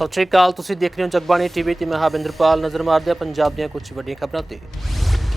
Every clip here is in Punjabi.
ਸਤਿ ਸ਼੍ਰੀ ਅਕਾਲ। ਤੁਸੀਂ ਦੇਖ ਰਹੇ ਹੋ ਜਗਬਾਣੀ ਟੀਵੀ ਤੇ ਮੈਂ ਹਾਵਿੰਦਰਪਾਲ ਨਜ਼ਰ ਮਾਰਦੇ ਹਾਂ ਪੰਜਾਬ ਦੀਆਂ ਕੁਝ ਵੱਡੀਆਂ ਖਬਰਾਂ ਤੇ।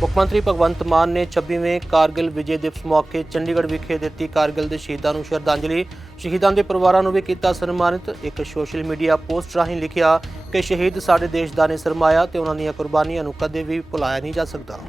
ਮੁੱਖ ਮੰਤਰੀ ਭਗਵੰਤ ਮਾਨ ਨੇ 26ਵੇਂ ਕਾਰਗਿਲ ਵਿਜੇ ਦਿਵਸ ਮੌਕੇ ਚੰਡੀਗੜ੍ਹ ਵਿਖੇ ਦਿੱਤੀ ਕਾਰਗਿਲ ਦੇ ਸ਼ਹੀਦਾਂ ਨੂੰ ਸ਼ਰਧਾਂਜਲੀ। ਸ਼ਹੀਦਾਂ ਦੇ ਪਰਿਵਾਰਾਂ ਨੂੰ ਵੀ ਕੀਤਾ ਸਨਮਾਨਿਤ। ਇੱਕ ਸੋਸ਼ਲ ਮੀਡੀਆ ਪੋਸਟ ਰਾਹੀਂ ਲਿਖਿਆ ਕਿ ਸ਼ਹੀਦ ਸਾਡੇ ਦੇਸ਼ ਦਾ ਨੇ ਸਰਮਾਇਆ ਤੇ ਉਹਨਾਂ ਦੀਆਂ ਕੁਰਬਾਨੀਆਂ ਨੂੰ ਕਦੇ ਵੀ ਭੁਲਾਇਆ ਨਹੀਂ ਜਾ ਸਕਦਾ।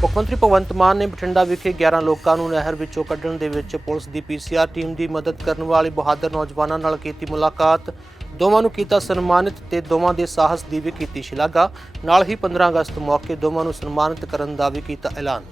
ਮੁੱਖ ਮੰਤਰੀ ਭਗਵੰਤ ਮਾਨ ਨੇ ਬਠਿੰਡਾ ਵਿਖੇ 11 ਲੋਕਾਂ ਨੂੰ ਨਹਿਰ ਵਿੱਚੋਂ ਕੱਢਣ ਦੇ ਵਿੱਚ ਪੁਲਿਸ ਦੀ ਪੀਸੀਆਰ ਟੀਮ ਦੀ ਮਦਦ ਕਰਨ ਵਾਲੇ ਬਹਾਦਰ ਨੌਜਵਾਨਾਂ ਨਾਲ ਕੀਤੀ ਮੁਲਾਕਾਤ। ਦੋਵਾਂ ਨੂੰ ਕੀਤਾ ਸਨਮਾਨਿਤ ਤੇ ਦੋਵਾਂ ਦੇ ਸਾਹਸ ਦੀ ਵੀ ਕੀਤੀ ਸ਼ਲਾਘਾ। ਨਾਲ ਹੀ 15 ਅਗਸਤ ਮੌਕੇ ਦੋਵਾਂ ਨੂੰ ਸਨਮਾਨਿਤ ਕਰਨ ਦਾ ਵੀ ਕੀਤਾ ਐਲਾਨ।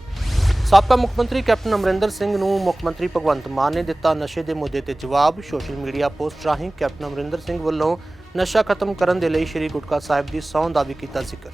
ਸਾਬਕਾ ਮੁੱਖ ਮੰਤਰੀ ਕੈਪਟਨ ਅਮਰਿੰਦਰ ਸਿੰਘ ਨੂੰ ਮੁੱਖ ਮੰਤਰੀ ਭਗਵੰਤ ਮਾਨ ਨੇ ਦਿੱਤਾ ਨਸ਼ੇ ਦੇ ਮੁੱਦੇ ਤੇ ਜਵਾਬ। ਸੋਸ਼ਲ ਮੀਡੀਆ ਪੋਸਟ ਰਾਹੀਂ ਕੈਪਟਨ ਅਮਰਿੰਦਰ ਸਿੰਘ ਵੱਲੋਂ ਨਸ਼ਾ ਖਤਮ ਕਰਨ ਦੇ ਲਈ ਸ਼੍ਰੀ ਗੁਟਕਾ ਸਾਹਿਬ ਦੀ ਸਹੁੰ ਦਾ ਵੀ ਕੀਤਾ ਜ਼ਿਕਰ।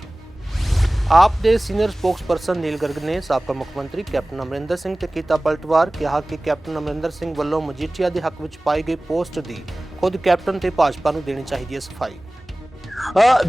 ਆਪ ਦੇ ਸੀਨੀਅਰ ਸਪੋਕਸਪਰਸਨ ਨੀਲ ਗਰਗ ਨੇ ਸਾਬਕਾ ਮੁੱਖ ਮੰਤਰੀ ਕੈਪਟਨ ਅਮਰਿੰਦਰ ਸਿੰਘ ਤੇ ਕੀਤਾ ਪਲਟਵਾਰ, ਕਿਹਾ ਕਿ ਕੈਪਟਨ ਅਮਰਿੰਦਰ ਸਿੰਘ ਵੱਲੋਂ ਮਜੀਠੀਆ ਦੇ ਹੱਕ ਵਿੱਚ ਪਾਈ ਗਈ ਪੋਸਟ ਦੀ ਖੁਦ ਕੈਪਟਨ ਤੇ ਭਾਜਪਾ ਨੂੰ ਦੇਣੀ ਚਾਹੀਦੀ ਹੈ ਸਫ਼ਾਈ।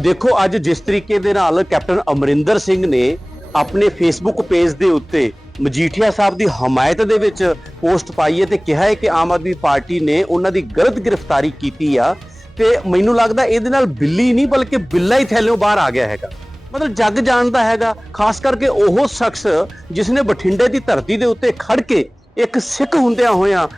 ਦੇਖੋ, ਅੱਜ ਜਿਸ ਤਰੀਕੇ ਦੇ ਨਾਲ ਕੈਪਟਨ ਅਮਰਿੰਦਰ ਸਿੰਘ ਨੇ ਆਪਣੇ ਫੇਸਬੁੱਕ ਪੇਜ ਦੇ ਉੱਤੇ ਮਜੀਠੀਆ ਸਾਹਿਬ ਦੀ ਹਮਾਇਤ ਦੇ ਵਿੱਚ ਪੋਸਟ ਪਾਈ ਹੈ ਤੇ ਕਿਹਾ ਹੈ ਕਿ ਆਮ ਆਦਮੀ ਪਾਰਟੀ ਨੇ ਉਹਨਾਂ ਦੀ ਗਲਤ ਗ੍ਰਿਫਤਾਰੀ ਕੀਤੀ ਆ ਤੇ ਮੈਨੂੰ ਲੱਗਦਾ ਇਹਦੇ ਨਾਲ ਬਿੱਲੀ ਨਹੀਂ, ਬਲਕਿ ਬਿੱਲਾ ਹੀ ਥੈਲਿਓਂ ਬਾਹਰ ਆ ਗਿਆ ਹੈਗਾ। ਮਤਲਬ ਜੱਗ ਜਾਣਦਾ ਹੈਗਾ, ਖਾਸ ਕਰਕੇ ਉਹ ਸ਼ਖਸ ਜਿਸ ਨੇ ਬਠਿੰਡੇ ਦੀ ਧਰਤੀ ਦੇ ਉੱਤੇ ਖੜ ਕੇ ਇੱਕ ਸਿੱਖ ਹੁੰਦਿਆਂ ਹੋਇਆਂ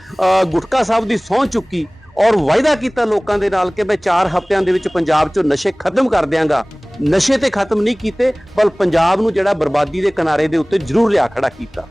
ਗੁਟਕਾ ਸਾਹਿਬ ਦੀ ਸਹੁੰ ਚੁੱਕੀ ਔਰ ਵਾਅਦਾ ਕੀਤਾ ਲੋਕਾਂ ਦੇ ਨਾਲ ਕਿ ਮੈਂ 4 ਹਫ਼ਤਿਆਂ ਦੇ ਵਿੱਚ ਪੰਜਾਬ 'ਚੋਂ ਨਸ਼ੇ ਖਤਮ ਕਰ ਦਿਆਂਗਾ। ਨਸ਼ੇ ਤੇ ਖਤਮ ਨਹੀਂ ਕੀਤੇ ਪਰ ਪੰਜਾਬ ਨੂੰ ਜਿਹੜਾ ਬਰਬਾਦੀ ਦੇ ਕਿਨਾਰੇ ਦੇ ਉੱਤੇ ਜ਼ਰੂਰ ਲਿਆ ਖੜਾ ਕੀਤਾ।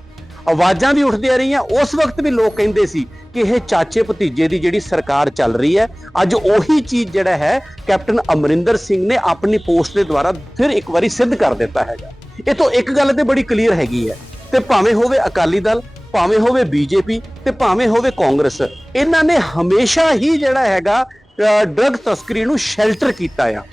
ਆਵਾਜ਼ਾਂ ਵੀ ਉੱਠਦੀਆਂ ਰਹੀਆਂ, ਉਸ ਵਕਤ ਵੀ ਲੋਕ ਕਹਿੰਦੇ ਸੀ ਕਿ ਇਹ ਚਾਚੇ ਭਤੀਜੇ ਦੀ ਜਿਹੜੀ ਸਰਕਾਰ ਚੱਲ ਰਹੀ ਹੈ, ਅੱਜ ਉਹੀ ਚੀਜ਼ ਜਿਹੜਾ ਹੈ, ਕੈਪਟਨ ਅਮਰਿੰਦਰ ਸਿੰਘ ਨੇ ਆਪਣੀ ਪੋਸਟ ਦੇ ਦੁਆਰਾ ਫਿਰ ਇੱਕ ਵਾਰੀ ਸਿੱਧ ਕਰ ਦਿੱਤਾ ਹੈਗਾ। ਇਹ ਤੋਂ ਇੱਕ ਗੱਲ ਤੇ ਬੜੀ ਕਲੀਅਰ ਹੈਗੀ ਹੈ, ਤੇ ਭਾਵੇਂ ਹੋਵੇ ਅਕਾਲੀ ਦਲ ਭਾਵੇਂ ਹੋਵੇ ਬੀਜੇਪੀ ਤੇ ਭਾਵੇਂ ਹੋਵੇ ਕਾਂਗਰਸ ਇਹਨਾਂ ਨੇ ਹਮੇਸ਼ਾ ਹੀ ਜਿਹੜਾ ਹੈਗਾ ਡਰਗ ਤਸਕਰੀ ਨੂੰ ਸ਼ੈਲਟਰ ਕੀਤਾ ਆ।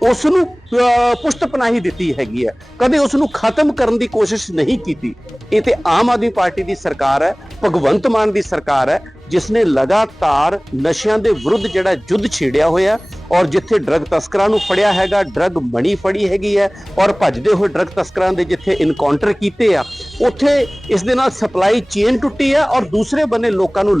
ਉਸ ਨੂੰ ਅਹ, ਦਿੱਤੀ ਹੈਗੀ ਹੈ ਕਦੇ ਉਸ ਨੂੰ ਖਤਮ ਕਰਨ ਦੀ ਕੋਸ਼ਿਸ਼ ਨਹੀਂ ਕੀਤੀ। ਇਹ ਤੇ ਆਮ ਆਦਮੀ ਪਾਰਟੀ ਦੀ ਸਰਕਾਰ ਹੈ ਭਗਵੰਤ ਮਾਨ ਦੀ ਸਰਕਾਰ ਹੈ ਜਿਸ ਨੇ ਲਗਾਤਾਰ ਨਸ਼ਿਆਂ ਦੇ ਵਿਰੁੱਧ ਜਿਹੜਾ ਯੁੱਧ ਛੇੜਿਆ ਹੋਇਆ ਔਰ ਜਿੱਥੇ ਡਰਗ ਤਸਕਰਾਂ ਨੂੰ ਫੜਿਆ ਹੈਗਾ ਡਰਗ ਮਣੀ ਫੜੀ ਹੈਗੀ ਹੈ ਔਰ ਭੱਜਦੇ ਹੋਏ ਡਰਗ ਤਸਕਰਾਂ ਦੇ ਜਿੱਥੇ ਇਨਕਾਊਂਟਰ ਕੀਤੇ ਆ ਉੱਥੇ ਇਸ ਦੇ ਨਾਲ ਸਪਲਾਈ ਚੇਨ ਟੁੱਟੀ ਹੈ ਔਰ ਦੂਸਰੇ ਬੰਨੇ ਲੋਕਾਂ ਨੂੰ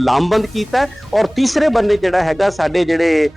ਲਾਮਬੰਦ ਕੀਤਾ ਔਰ ਤੀਸਰੇ ਬੰਨੇ ਜਿਹੜਾ ਹੈਗਾ ਸਾਡੇ ਜਿਹੜੇ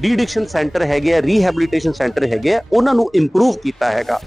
ਡੀਡਿਕਸ਼ਨ ਸੈਂਟਰ ਹੈਗੇ ਆ ਰੀਹੈਬਿਲਿਟੇਸ਼ਨ ਸੈਂਟਰ ਹੈਗੇ ਆ, ਉਹਨਾਂ ਨੂੰ ਇੰਪਰੂਵ ਕੀਤਾ ਹੈਗਾ।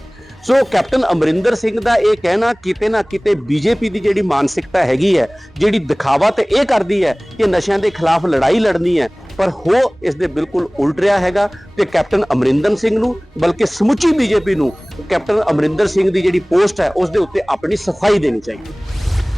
ਸੋ ਕੈਪਟਨ ਅਮਰਿੰਦਰ ਸਿੰਘ ਦਾ ਇਹ ਕਹਿਣਾ ਕਿਤੇ ਨਾ ਕਿਤੇ ਬੀਜੇਪੀ ਦੀ ਜਿਹੜੀ ਮਾਨਸਿਕਤਾ ਹੈਗੀ ਹੈ, ਜਿਹੜੀ ਦਿਖਾਵਾ ਤੇ ਇਹ ਕਰਦੀ ਹੈ ਕਿ ਨਸ਼ਿਆਂ ਦੇ ਖਿਲਾਫ ਲੜਾਈ ਲੜਨੀ ਹੈ ਪਰ ਹੋ ਇਸ ਦੇ ਬਿਲਕੁਲ ਉਲਟ ਰਿਹਾ ਹੈਗਾ ਤੇ ਕੈਪਟਨ ਅਮਰਿੰਦਰ ਸਿੰਘ ਨੂੰ, ਬਲਕਿ ਸਮੁੱਚੀ ਬੀਜੇਪੀ ਨੂੰ ਕੈਪਟਨ ਅਮਰਿੰਦਰ ਸਿੰਘ ਦੀ ਜਿਹੜੀ ਪੋਸਟ ਹੈ, ਉਸ ਦੇ ਉੱਤੇ ਆਪਣੀ ਸਫ਼ਾਈ ਦੇਣੀ ਚਾਹੀਦੀ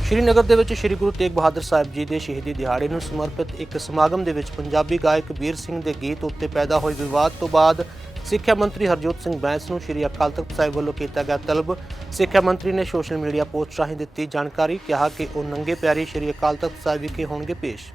ਸ਼੍ਰੀਨਗਰ ਦੇ ਵਿੱਚ ਸ਼੍ਰੀ ਗੁਰੂ ਤੇਗ ਬਹਾਦਰ ਸਾਹਿਬ ਜੀ ਦੇ ਸ਼ਹੀਦੀ ਦਿਹਾੜੇ ਨੂੰ ਸਮਰਪਿਤ ਇੱਕ ਸਮਾਗਮ ਦੇ ਵਿੱਚ ਪੰਜਾਬੀ ਗਾਇਕ ਵੀਰ ਸਿੰਘ ਦੇ ਗੀਤ ਉੱਤੇ ਪੈਦਾ ਹੋਏ ਵਿਵਾਦ ਤੋਂ ਬਾਅਦ ਸਿੱਖਿਆ ਮੰਤਰੀ ਹਰਜੋਤ ਸਿੰਘ ਬੈਂਸ ਨੂੰ ਸ਼੍ਰੀ ਅਕਾਲ ਤਖਤ ਸਾਹਿਬ ਵੱਲੋਂ ਕੀਤਾ ਗਿਆ ਤਲਬ। ਸਿੱਖਿਆ ਮੰਤਰੀ ਨੇ ਸੋਸ਼ਲ ਮੀਡੀਆ ਪੋਸਟ ਰਾਹੀਂ ਦਿੱਤੀ ਜਾਣਕਾਰੀ, ਕਿਹਾ ਕਿ ਉਹ ਨੰਗੇ ਪਿਆਰੀ ਸ਼੍ਰੀ ਅਕਾਲ ਤਖਤ ਸਾਹਿਬ ਵਿਖੇ ਹੋਣਗੇ ਪੇਸ਼।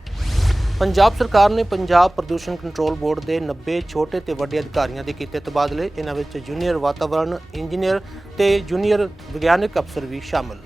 ਪੰਜਾਬ ਸਰਕਾਰ ਨੇ ਪੰਜਾਬ ਪ੍ਰਦੂਸ਼ਣ ਕੰਟਰੋਲ ਬੋਰਡ ਦੇ 90 ਛੋਟੇ ਤੇ ਵੱਡੇ ਅਧਿਕਾਰੀਆਂ ਦੇ ਕੀਤੇ ਤਬਾਦਲੇ, ਇਹਨਾਂ ਵਿੱਚ ਜੂਨੀਅਰ ਵਾਤਾਵਰਣ ਇੰਜੀਨੀਅਰ ਤੇ ਜੂਨੀਅਰ ਵਿਗਿਆਨਕ ਅਫਸਰ ਵੀ ਸ਼ਾਮਲ।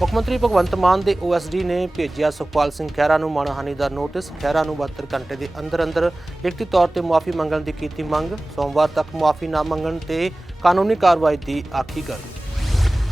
ਮੁੱਖ ਮੰਤਰੀ ਭਗਵੰਤ ਮਾਨ ਦੇ ਓਐਸਡੀ ਨੇ ਭੇਜਿਆ ਸੁਖਪਾਲ ਸਿੰਘ ਖਹਿਰਾ ਨੂੰ ਮਾਣਹਾਨੀ ਦਾ ਨੋਟਿਸ। ਖਹਿਰਾ ਨੂੰ 72 ਘੰਟੇ ਦੇ ਅੰਦਰ ਅੰਦਰ ਲਿਖਤੀ ਤੌਰ ਤੇ ਮੁਆਫੀ ਮੰਗਣ ਦੀ ਕੀਤੀ ਮੰਗ। ਸੋਮਵਾਰ ਤੱਕ ਮੁਆਫੀ ਨਾ ਮੰਗਣ ਤੇ ਕਾਨੂੰਨੀ ਕਾਰਵਾਈ ਦੀ ਆਖੀ ਗੱਲ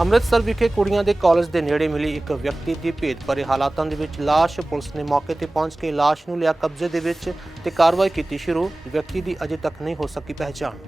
ਅੰਮ੍ਰਿਤਸਰ ਵਿਖੇ ਕੁੜੀਆਂ ਦੇ ਕਾਲਜ ਦੇ ਨੇੜੇ ਮਿਲੀ ਇੱਕ ਵਿਅਕਤੀ ਦੀ ਭੇਤ ਭਰੇ ਹਾਲਾਤਾਂ ਦੇ ਵਿੱਚ ਲਾਸ਼ ਪੁਲਿਸ ਨੇ ਮੌਕੇ ਤੇ ਪਹੁੰਚ ਕੇ ਲਾਸ਼ ਨੂੰ ਲਿਆ ਕਬਜ਼ੇ ਦੇ ਵਿੱਚ ਤੇ ਕਾਰਵਾਈ ਕੀਤੀ ਸ਼ੁਰੂ। ਵਿਅਕਤੀ ਦੀ ਅਜੇ ਤੱਕ ਨਹੀਂ ਹੋ ਸਕੀ ਪਹਿਚਾਣ।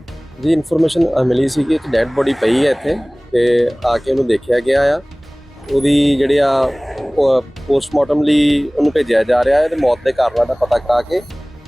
ਜੀ ਇਨਫੋਰਮੇਸ਼ਨ ਮਿਲੀ ਸੀ ਕਿ ਇੱਕ ਡੈੱਡ ਬੋਡੀ ਪਈ ਹੈ ਇੱਥੇ ਤੇ ਆ ਕੇ ਉਹਨੂੰ ਦੇਖਿਆ ਗਿਆ ਆ। ਉਹਦੀ ਜਿਹੜੇ ਆ ਪੋਸਟਮਾਰਟਮ ਲਈ ਉਹਨੂੰ ਭੇਜਿਆ ਜਾ ਰਿਹਾ ਹੈ ਤੇ ਮੌਤ ਦੇ ਕਾਰਨਾਂ ਦਾ ਪਤਾ ਕਰਾ ਕੇ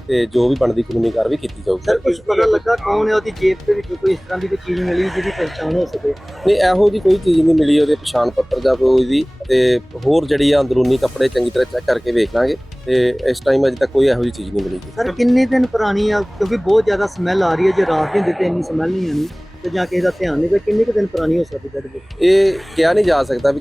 ਤੇ ਜੋ ਵੀ ਬਣਦੀ ਕਾਨੂੰਨੀ ਕਾਰਵਾਈ ਕੀਤੀ ਜਾਊਗੀ। ਸਰ ਕੁਝ ਪਤਾ ਲੱਗਾ ਕੌਣ ਹੈ ਉਹਦੀ ਜੇਬ ਦੇ ਵਿੱਚ ਕੋਈ ਇਸ ਤਰ੍ਹਾਂ ਦੀ ਕੋਈ ਚੀਜ਼ ਮਿਲੀ ਜਿਹਦੀ ਪਛਾਣ ਹੋ ਸਕੇ? ਨਹੀਂ ਇਹੋ ਜੀ ਕੋਈ ਚੀਜ਼ ਨਹੀਂ ਮਿਲੀ ਉਹਦੇ ਪਛਾਣ ਪੱਤਰ ਜਾਂ ਕੋਈ ਦੀ ਤੇ ਹੋਰ ਜਿਹੜੀ ਆ ਅੰਦਰੂਨੀ ਕੱਪੜੇ ਚੰਗੀ ਤਰ੍ਹਾਂ ਚੈੱਕ ਕਰਕੇ ਵੇਖ ਲਾਂਗੇ ਤੇ ਇਸ ਟਾਈਮ ਅਜੇ ਤੱਕ ਕੋਈ ਇਹੋ ਜੀ ਚੀਜ਼ ਨਹੀਂ ਮਿਲੀ। ਸਰ ਕਿੰਨੇ ਦਿਨ ਪੁਰਾਣੀ ਆ? ਕਿਉਂਕਿ ਬਹੁਤ ਜ਼ਿਆਦਾ ਸਮੈਲ ਆ ਰਹੀ ਹੈ ਜੇ ਰਾਤ ਦੇ ਦਿੱਤੇ ਇੰਨੀ ਸਮੈਲ ਨਹੀਂ ਆਣੀ ਤੇ ਜਾਂ ਕਿਸੇ ਦਾ ਧਿਆਨ ਨਹੀਂ ਤੇ ਕਿੰਨੇ ਕੁ ਦਿਨ ਪੁਰਾਣੀ ਹੋ ਸਕਦੀ ਹੈ ਡੈਡ ਇਹ ਕਿਹਾ ਨਹੀਂ ਜਾ ਸਕਦਾ ਵੀ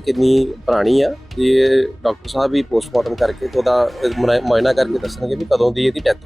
ਕਿੰਨੀ ਪੁਰਾਣੀ ਆ ਇਹ ਡਾਕਟਰ ਸਾਹਿਬ ਵੀ ਪੋਸਟਮਾਰਟਮ ਕਰਕੇ ਤੇ ਉਹਦਾ ਮੁਆਇਨਾ- ਕਰਕੇ ਦੱਸਣਗੇ ਵੀ ਕਦੋਂ ਦੀ ਇਹਦੀ ਡੈਥ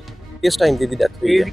ਕਿਸ ਟਾਈਮ ਦੀ ਇਹਦੀ ਡੈਥ ਹੋਈ ਹੈ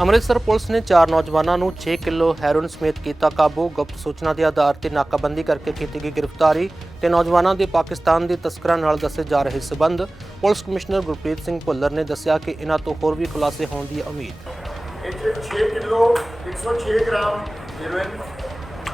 ਅੰਮ੍ਰਿਤਸਰ ਪੁਲਿਸ ਨੇ ਚਾਰ ਨੌਜਵਾਨਾਂ ਨੂੰ 6 ਕਿਲੋ ਹੈਰੋਇਨ ਸਮੇਤ ਕੀਤਾ ਕਾਬੂ। ਗੁਪਤ ਸੂਚਨਾ ਦੇ ਆਧਾਰ ਤੇ ਨਾਕਾਬੰਦੀ ਕਰਕੇ ਕੀਤੀ ਗਈ ਗ੍ਰਿਫਤਾਰੀ ਤੇ ਨੌਜਵਾਨਾਂ ਦੇ ਪਾਕਿਸਤਾਨ ਦੇ ਤਸਕਰਾਂ ਨਾਲ ਦੱਸੇ ਜਾ ਰਹੇ ਸਬੰਧ। ਪੁਲਿਸ ਕਮਿਸ਼ਨਰ ਗੁਰਪ੍ਰੀਤ ਸਿੰਘ ਭੁੱਲਰ ਨੇ ਦੱਸਿਆ ਕਿ ਇਹਨਾਂ ਤੋਂ ਹੋਰ ਵੀ ਖੁਲਾਸੇ ਹੋਣ ਦੀ ਉਮੀਦ। ਇਹ 'ਚ 6 ਕਿਲੋ 106 ਗ੍ਰਾਮ ਹੀਰੋਇਨ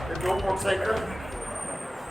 ਤੇ ਦੋ ਮੋਟਰਸਾਈਕਲ।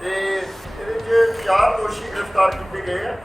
ਤੇ ਇਹਦੇ 'ਚ ਚਾਰ ਦੋਸ਼ੀ ਗ੍ਰਿਫਤਾਰ ਕੀਤੇ ਗਏ ਆ।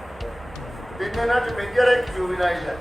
ਤਿੰਨ ਇਹਨਾਂ 'ਚ ਮੇਜਰ ਇੱਕ ਜੁਵੀਨਾਈਲ ਹੈ।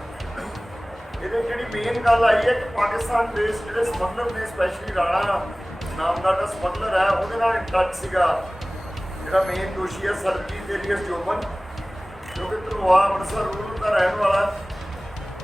ਇਹਦੇ ਜਿਹੜੀ ਮੇਨ ਗੱਲ ਆਈ ਹੈ ਕਿ ਪਾਕਿਸਤਾਨ ਦੇ ਜਿਹੜੇ ਸਮਗਲਰ ਨੇ ਸਪੈਸ਼ਲੀ ਰਾਣਾ ਨਾਮ ਦਾ ਜਿਹੜਾ ਸਮਗਲਰ ਹੈ, ਉਹਦੇ ਨਾਲ ਟੱਚ ਸੀਗਾ ਜਿਹੜਾ ਮੇਨ ਦੋਸ਼ੀ ਹੈ ਸਰਜੀਤ ਏਲੀਅਸ ਜੋਬਨ, ਜੋ ਕਿ ਧਰਵਾ ਅੰਮ੍ਰਿਤਸਰ ਰੂਲ ਦਾ ਰਹਿਣ ਵਾਲਾ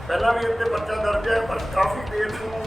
ਪਹਿਲਾਂ ਵੀ ਇੱਥੇ ਬੱਚਾ ਦਰਜ ਹੈ, ਪਰ ਕਾਫੀ ਦੇਰ ਤੋਂ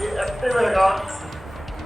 ਇਹ ਐਕਟਿਵ ਹੈਗਾ।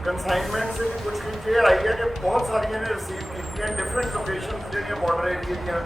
ਕਨਸਾਈਨਮੈਂਟ ਸੇ ਵੀ ਕੁਝ ਵੀ ਇਹ ਆਈ ਹੈ ਕਿ ਬਹੁਤ ਸਾਰੀਆਂ ਨੇ ਰਿਸੀਵ ਕੀਤੀਆਂ ਡਿਫਰੈਂਟ ਲੋਕੇਸ਼ਨ ਜਿਹੜੀਆਂ ਬਾਰਡਰ ਏਰੀਆ ਦੀਆਂ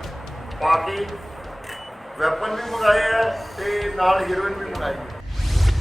ਪਾ ਕੇ ਵੈਪਨ ਵੀ ਮੰਗਾਏ ਹੈ ਤੇ ਨਾਲ ਹੀਰੋਇਨ ਵੀ ਮੰਗਾਈ ਹੈ।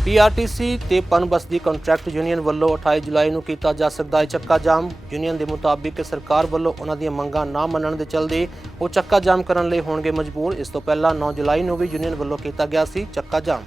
ਪੀਆਰਟੀਸੀ ਤੇ ਪਨਬਸ ਦੀ ਕੰਟਰੈਕਟ ਯੂਨੀਅਨ ਵੱਲੋਂ 28 ਜੁਲਾਈ ਨੂੰ ਕੀਤਾ ਜਾ ਸਕਦਾ ਹੈ ਚੱਕਾ ਜਾਮ ਯੂਨੀਅਨ ਦੇ ਮੁਤਾਬਿਕ ਸਰਕਾਰ ਵੱਲੋਂ ਉਹਨਾਂ ਦੀਆਂ ਮੰਗਾਂ ਨਾ ਮੰਨਣ ਦੇ ਚਲਦੇ ਉਹ ਚੱਕਾ ਜਾਮ ਕਰਨ ਲਈ ਹੋਣਗੇ ਮਜਬੂਰ। ਇਸ ਤੋਂ ਪਹਿਲਾਂ 9 ਜੁਲਾਈ ਨੂੰ ਵੀ ਯੂਨੀਅਨ ਵੱਲੋਂ ਕੀਤਾ ਗਿਆ ਸੀ ਚੱਕਾ ਜਾਮ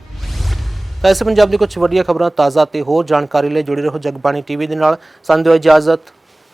ਤਾਂ ਇਸ ਪੰਜਾਬ ਦੀ ਕੁਝ ਵੱਡੀਆਂ ਖਬਰਾਂ ਤਾਜ਼ਾ ਤੇ ਹੋਰ ਜਾਣਕਾਰੀ ਲਈ ਜੁੜੇ ਰਹੋ ਜਗਬਾਣੀ ਟੀਵੀ ਦੇ ਨਾਲ। ਸਾਨੂੰ ਦਿਓ ਇਜਾਜ਼ਤ,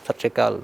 ਸਤਿ ਸ਼੍ਰੀ ਅਕਾਲ।